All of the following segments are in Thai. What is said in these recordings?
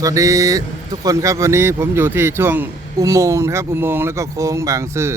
สวัสดีทุกคนครับวันนี้ผมอยู่ที่ช่วงอุโมงค์นะครับ อุโมงค์แล้วก็โค้งบางซื่อ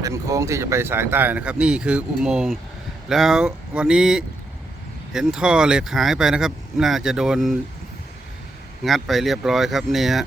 เป็นโค้งที่จะไปสายใต้นะครับ นี่คืออุโมงค์แล้ววันนี้เห็นท่อเหล็กหายไปนะครับ น่าจะโดนงัดไปเรียบร้อยครับเนี่ฮะ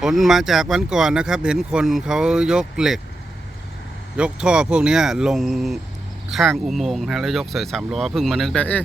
ผลมาจากวันก่อนนะครับ เห็นคนเขายกเหล็ก ยกท่อพวกนี้ลง ข้างอุโมงค์นะฮะแล้วยกใส่สามล้อเพิ่งมานึกได้เอ๊ะ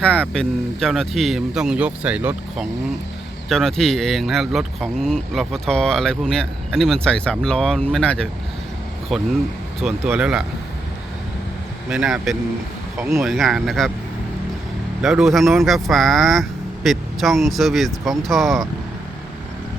ถ้าเป็นเจ้าหน้าที่มันต้องยกใส่รถของเจ้าหน้าที่เองนะฮะรถของรฟทอะไรพวกนี้อันนี้มันใส่สามล้อไม่น่าจะขนส่วนตัวแล้วล่ะ ไม่น่าเป็นของหน่วยงานนะครับ แล้วดูทางโน้นครับฝาปิดช่องเซอร์วิสของท่อ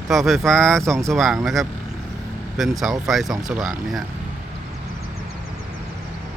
ท่อไฟฟ้าส่องสว่างนะครับ เป็นเสาไฟส่องสว่างนี่ฮะ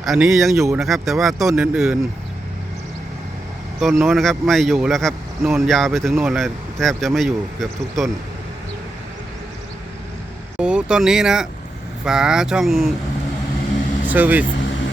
อันนี้ยังอยู่นะครับ แต่ว่าต้นอื่น ๆ ต้นโน้นนะครับ ไม่อยู่แล้วครับ โน่นยาวไปถึงโน่นเลยแทบจะไม่อยู่เกือบทุกต้นต้นนี้นะ ฝาช่องเซอร์วิส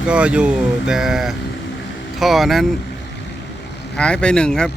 ก็อยู่แต่ท่อนั้น หายไปหนึ่งครับ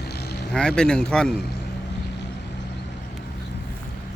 หายไปหนึ่งท่อน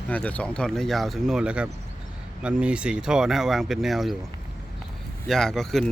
น่าจะสองท่อนและยาวถึงโน่นแล้วครับ มันมีสี่ท่อนะฮะวางเป็นแนวอยู่ หญ้าก็ขึ้น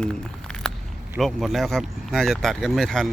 รกหมดแล้วครับ น่าจะตัดกันไม่ทัน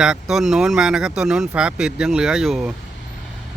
จากต้นโน้นมานะครับ ต้นโน้นฝาปิดยังเหลืออยู่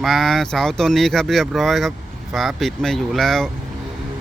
มาเสาต้นนี้ครับเรียบร้อยครับ ฝาปิดไม่อยู่แล้ว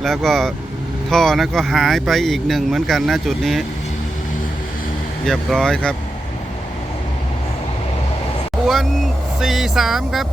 แล้วก็ท่อนั้นก็หายไปอีกหนึ่งเหมือนกันนะจุดนี้ เรียบร้อยครับบวน43 ครับ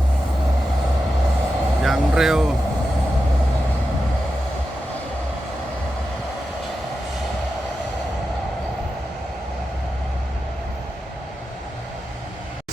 อย่างเร็ว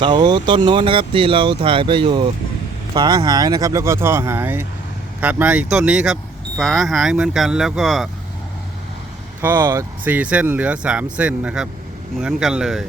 เสาต้นโน้นนะครับที่เราถ่ายไปอยู่ฝาหายนะครับ แล้วก็ท่อหายถัดมาอีกต้นนี้ครับ ฝาหายเหมือนกันแล้วก็ท่อสี่เส้นเหลือสามเส้นนะครับ เหมือนกันเลย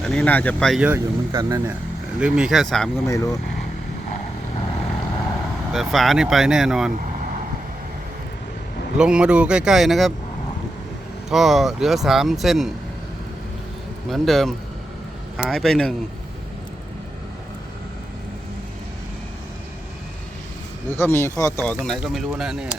อันนี้น่าจะไปเยอะอยู่เหมือนกันนะเนี่ย หรือมีแค่สามก็ไม่รู้ แต่ฝานี่ไปแน่นอน ลงมาดูใกล้ ๆนะครับ ท่อเหลือสามเส้น เหมือนเดิม หายไปหนึ่งหรือก็มีข้อต่อตรงไหนก็ไม่รู้นะเนี่ย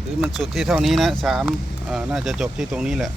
หรือมันสุดที่เท่านี้นะสามอ่าน่าจะจบที่ตรงนี้แหละ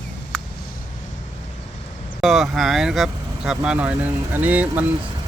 ก็หายนะครับขับมาหน่อยหนึ่งอันนี้มัน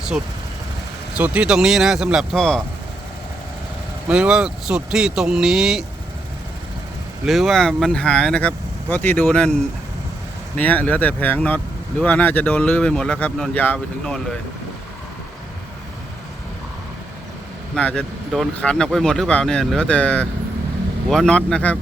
สุดสุดที่ตรงนี้นะสำหรับท่อไม่รู้ว่าสุดที่ตรงนี้ หรือว่ามันหายนะครับ เพราะที่ดูนั่น นี่ฮะเหลือแต่แผงน็อตหรือว่าน่าจะโดนลื้อไปหมดแล้วครับนนยาวไปถึงโนนเลย น่าจะโดนขันออกไปหมดหรือเปล่าเนี่ยเหลือแต่หัวน็อตนะครับ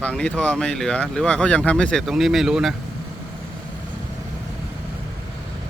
ฝั่งนี้ท่อไม่เหลือ หรือว่าเขายังทำไม่เสร็จตรงนี้ไม่รู้นะ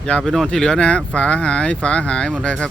ยาวไปโน่นที่เหลือนะฮะฝาหายฝาหายหมดเลยครับ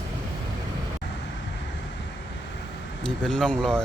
นี่เป็นร่องรอย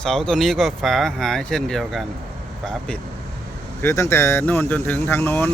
เสาตัวนี้ก็ฝาหายเช่นเดียวกัน ฝาปิด คือตั้งแต่โน่นจนถึงทางโน้น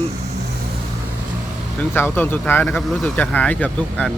ถึงเสาต้นสุดท้ายนะครับ รู้สึกจะหายเกือบทุกอัน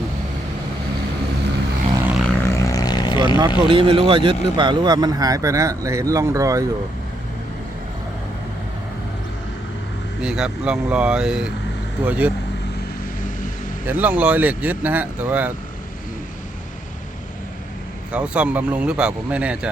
ส่วนน็อตพวกนี้ไม่รู้ว่ายึดหรือเปล่ารือว่ามันหายไปนะเราเห็นร่องรอยอยู่ นี่ครับร่องรอยตัวยึด เห็นร่องรอยเหล็กยึดนะฮะ แต่ว่า เขาซ่อมบำรุงหรือเปล่าผมไม่แน่ใจ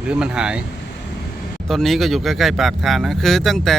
หรือมันหาย ต้นนี้ก็อยู่ใกล้ๆปากทางนะคือตั้งแต่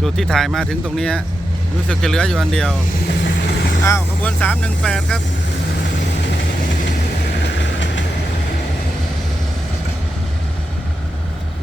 จุดที่ถ่ายมาถึงตรงนี้รู้สึกจะเหลืออยู่อันเดียว อ้าวขบวน 318 ครับ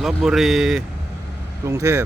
ลบบุรีกรุงเทพ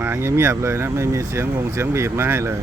มาเงียบๆเลยนะ ไม่มีเสียงวงเสียงบีบมาให้เลย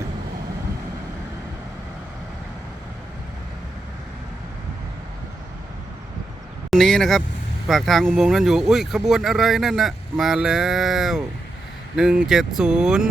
นี้นะครับ ปากทางอุโมงค์นั้นอยู่ อุ้ยขบวนอะไรนั่นนะมาแล้วหนึ่งเจ็ดศูนย์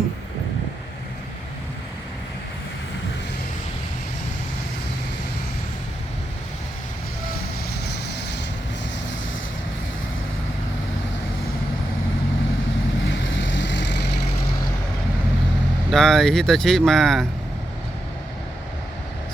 ได้ฮิตาชิมา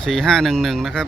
สี่ห้าหนึ่งหนึ่งนะครับ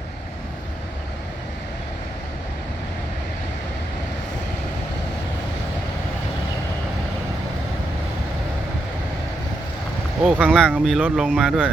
อ้ข้างล่างก็มีรถลงมาด้วย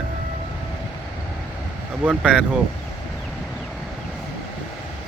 ขบวนแปดหก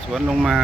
สวนลงมา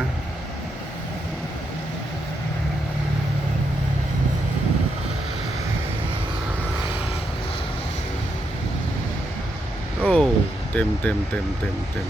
โอ้ เต็มเต็มเต็มเต็มเต็ม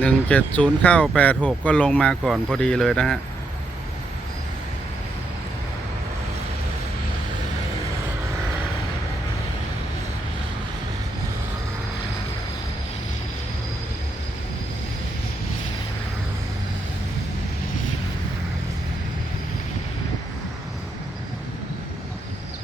หนึ่งเจ็ดศูนย์เข้าแปดหกก็ลงมาก่อนพอดีเลยนะฮะ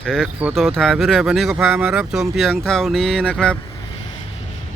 เทคโฟโต้ถ่ายไปเรื่อยวันนี้ก็พามารับชมเพียงเท่านี้นะครับ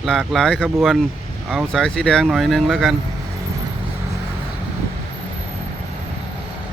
หลากหลายขบวน เอาสายสีแดงหน่อยหนึงแล้วกัน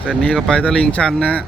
เส้นนี้ก็ไปตะลิงชันนะฮะ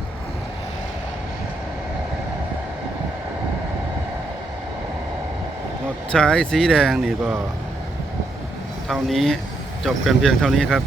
หมดใช้สีแดงนี่ก็ เท่านี้จบกันเพียงเท่านี้ครับ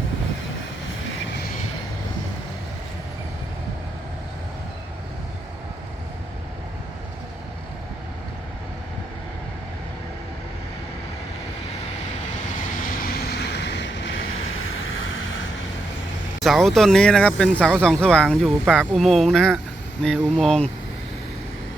เสาต้นนี้นะครับเป็นเสาส่องสว่างอยู่ปากอุโมงค์นะฮะนี่อุโมงค์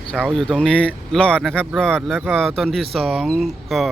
เสาอยู่ตรงนี้รอดนะครับ รอดแล้วก็ต้นที่สองก็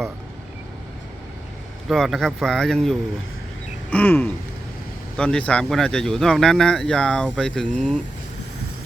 รอดนะครับ ฝายังอยู่ต้นที่สามก็น่าจะอยู่นอกนั้นนะยาวไปถึง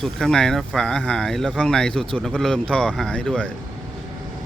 สุดข้างในนะฝาหายแล้วข้างในสุดๆแล้วก็เริ่มท่อหายด้วย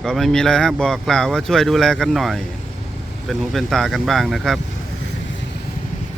ก็ไม่มีอะไรฮะบอกกล่าวว่าช่วยดูแลกันหน่อย เป็นหูเป็นตากันบ้างนะครับ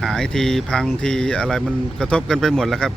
หายทีพังทีอะไรมันกระทบกันไปหมดแล้วครับ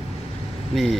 นี่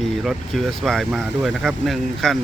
มีรถ QSY มาด้วยนะครับหนึ่งขั้น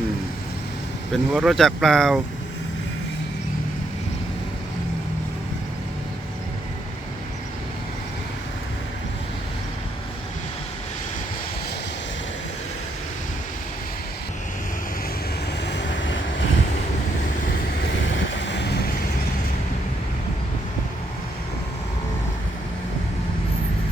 เป็นหัวรถจักรเปล่า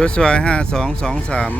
QSY ห้าสองสองสาม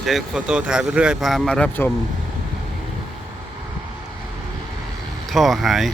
เช็คโฟโต้ถ่ายไปเรื่อย พามารับชม ท่อหาย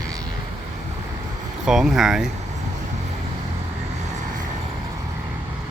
ของหาย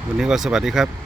วันนี้ก็สวัสดีครับ